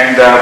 and the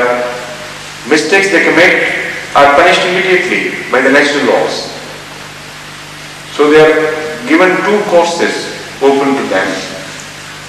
mistakes they commit are punished immediately by the natural laws. So they are given two courses open to them,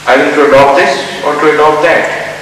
either to adopt this or to adopt that.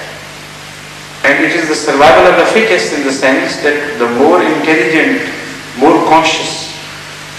And it is the survival of the fittest in the sense that the more intelligent, more conscious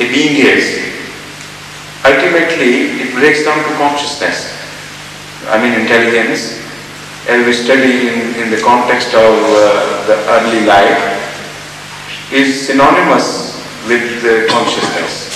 a being is, ultimately it breaks down to consciousness. I mean intelligence, as we study in, in the context of uh, the early life, is synonymous with uh, consciousness.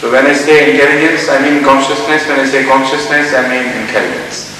So when I say intelligence, I mean consciousness. When I say consciousness, I mean intelligence.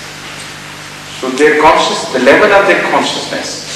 So their conscious, the level of their consciousness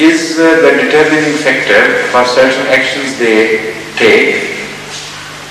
is uh, the determining factor for certain actions they take,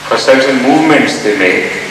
for certain movements they make,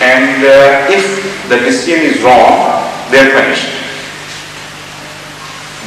and uh, if the decision is wrong, they are punished.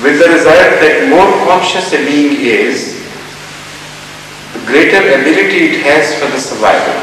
With the result that more conscious a being is, the greater ability it has for the survival.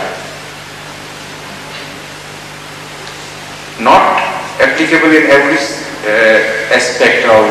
Not applicable in every uh, aspect of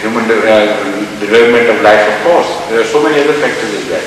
human uh, development of life, of course. There are so many other factors as well.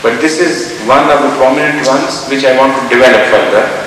But this is one of the prominent ones which I want to develop further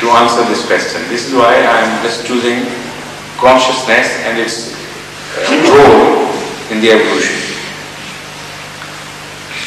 to answer this question. This is why I am just choosing consciousness and its uh, role in the evolution.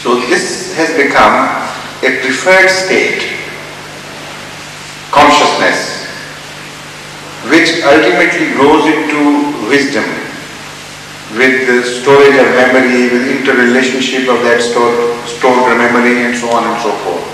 So this has become a preferred state, consciousness, which ultimately grows into wisdom with the storage of memory, with interrelationship of that stored, stored memory and so on and so forth.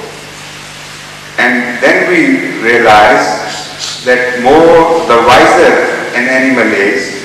And then we realize that more the wiser an animal is,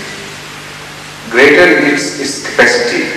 greater its, its capacity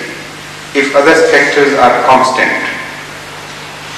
if other factors are constant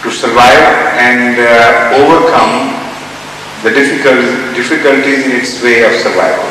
to survive and uh, overcome the difficult, difficulties in its way of survival.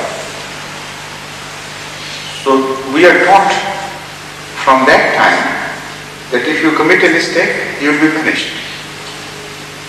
So we are taught from that time that if you commit a mistake, you will be punished.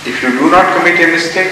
If you do not commit a mistake,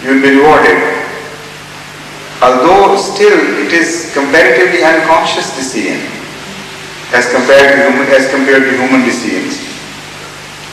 you will be rewarded. Although still it is comparatively unconscious decision as compared to human, as compared to human decisions,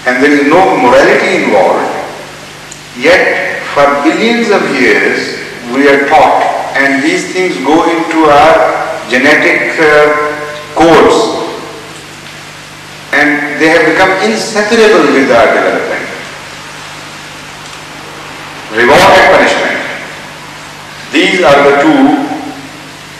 and there is no morality involved, yet for billions of years we are taught, and these things go into our genetic uh, codes, and they have become inseparable with our development reward and punishment. These are the two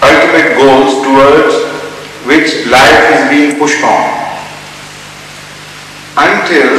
ultimate goals towards which life is being pushed on until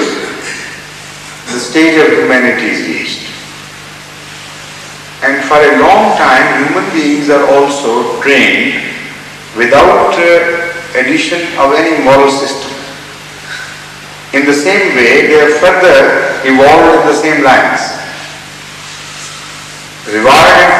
the stage of humanity is reached. And for a long time, human beings are also trained without uh, addition of any moral system. In the same way, they are further evolved in the same lines. Reward and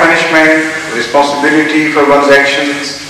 punishment, responsibility for one's actions,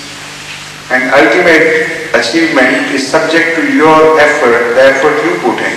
and ultimate achievement is subject to your effort, the effort you put in,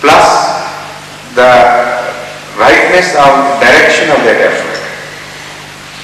plus the rightness of direction of that effort.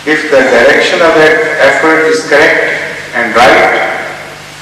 If the direction of that effort is correct and right,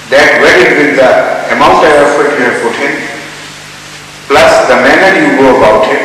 that wedded with the amount of effort you have put in, plus the manner you go about it,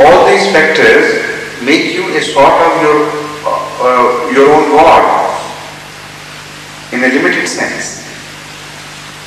all these factors make you a sort of your, uh, uh, your own God in a limited sense.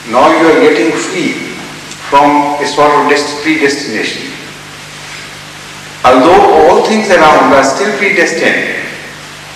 Now you are getting free from a sort of predestination. Although all things around are still predestined,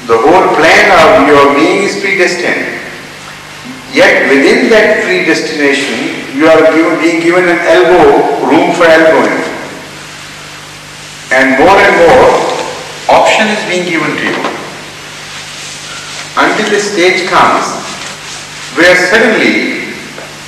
the whole plan of your being is predestined. Yet within that predestination, you are given, being given an elbow, room for elbowing. And more and more, option is being given to you until the stage comes where suddenly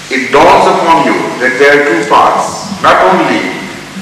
it dawns upon you that there are two paths, not only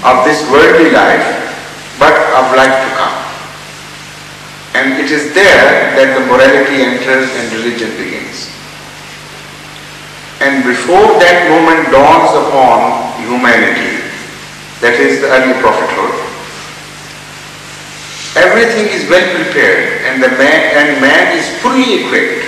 of this worldly life, but of life to come. And it is there that the morality enters and religion begins. And before that moment dawns upon humanity, that is the early prophethood, everything is well prepared and the man and man is fully equipped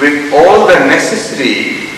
with all the necessary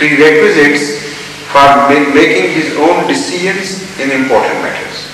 prerequisites for making his own decisions in important matters.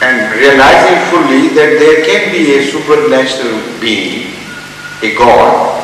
And realizing fully that there can be a supernatural being, a God,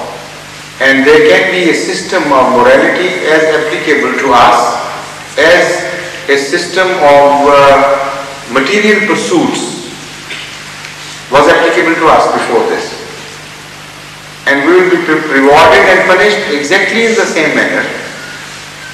and there can be a system of morality as applicable to us as a system of uh, material pursuits was applicable to us before this. And we will be rewarded and punished exactly in the same manner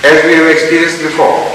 as we have experienced before.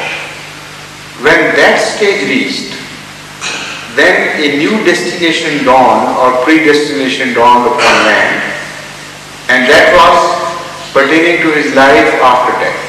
When that stage reached, then a new destination dawned or predestination dawned upon man and that was pertaining to his life after death.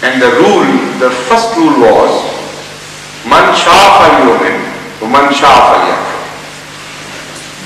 And the rule, the first rule was shafa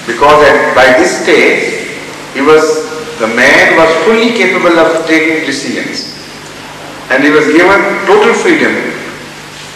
Because by this stage, he was, the man was fully capable of taking decisions. And he was given total freedom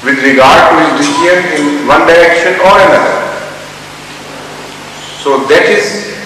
with regard to his decision in one direction or another. So that is,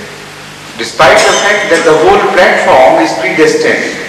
despite the fact that the whole platform is predestined,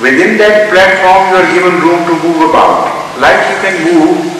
within that platform you are given room to move about. Like you can move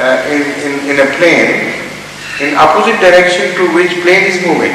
uh, in, in, in a plane in opposite direction to which plane is moving.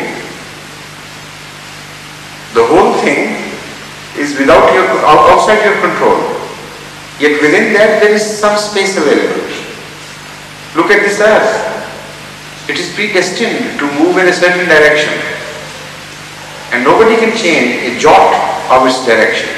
The whole thing is without your, outside your control. Yet within that there is some space available. Look at this earth. It is predestined to move in a certain direction. And nobody can change a jot of its direction.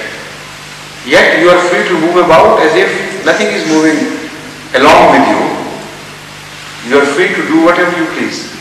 Yet you are free to move about as if nothing is moving along with you. You are free to do whatever you please.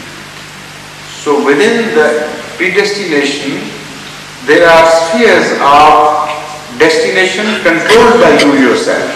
So within the predestination, there are spheres of destination controlled by you yourself.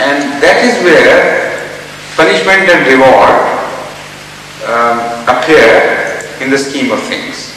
And that is where punishment and reward um, appear in the scheme of things.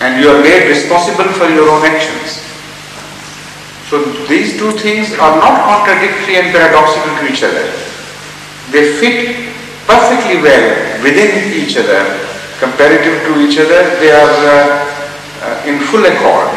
And you are made responsible for your own actions. So these two things are not contradictory and paradoxical to each other. They fit perfectly well within each other, comparative to each other, they are uh, uh, in full accord.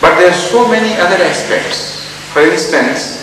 But there are so many other aspects. For instance,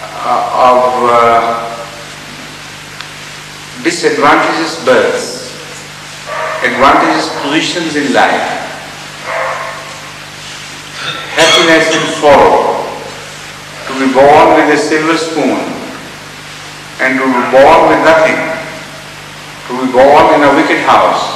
uh, of uh, disadvantageous births, advantageous positions in life, happiness and sorrow, to be born with a silver spoon and to be born with nothing, to be born in a wicked house,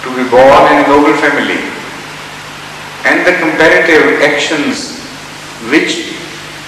to be born in a noble family, and the comparative actions which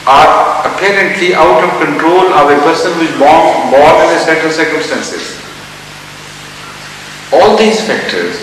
are apparently out of control of a person who is born, born in a certain circumstances. All these factors,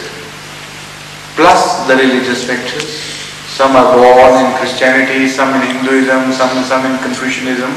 plus the religious factors, some are born in Christianity, some in Hinduism, some, some in Confucianism,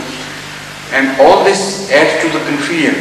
and all this adds to the confusion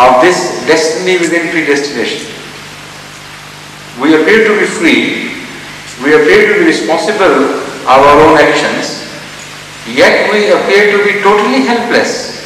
of this destiny within predestination. We appear to be free, we appear to be responsible of our own actions, yet we appear to be totally helpless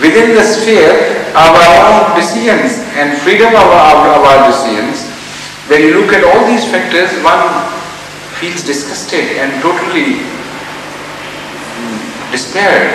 within the sphere of our own decisions and freedom of our, of our decisions. When you look at all these factors, one feels disgusted and totally mm, despaired.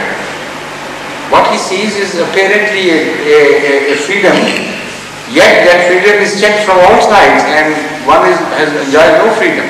What he sees is apparently a, a, a freedom, yet that freedom is checked from all sides and one is, has enjoyed no freedom.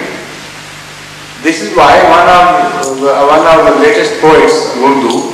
This is why one of, uh, one of the latest poets, Urdu,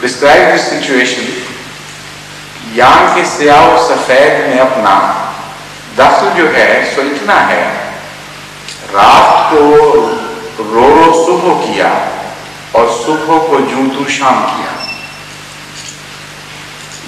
described this situation. یہاں ke سیاہ safed mein apna." दखल जो है सो इतना है। रात को रो रो सुबह किया और सुबह को जूतू शाम किया।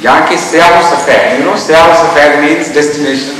यहाँ के स्याह सफ़ेद यू नो स्याह सफ़ेद मीन्स डेस्टिनेशन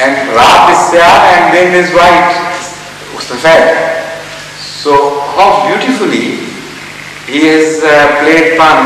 एंड रात is स्याह and then is white सफ़ेद। So how he has uh, played fun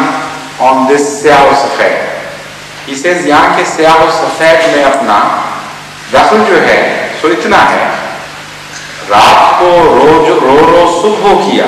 on this स्याह सफ़ेद। He says यहाँ के स्याह सफ़ेद में अपना दखल जो है, सो इतना है, रात को रोज, रो रो सुबह किया।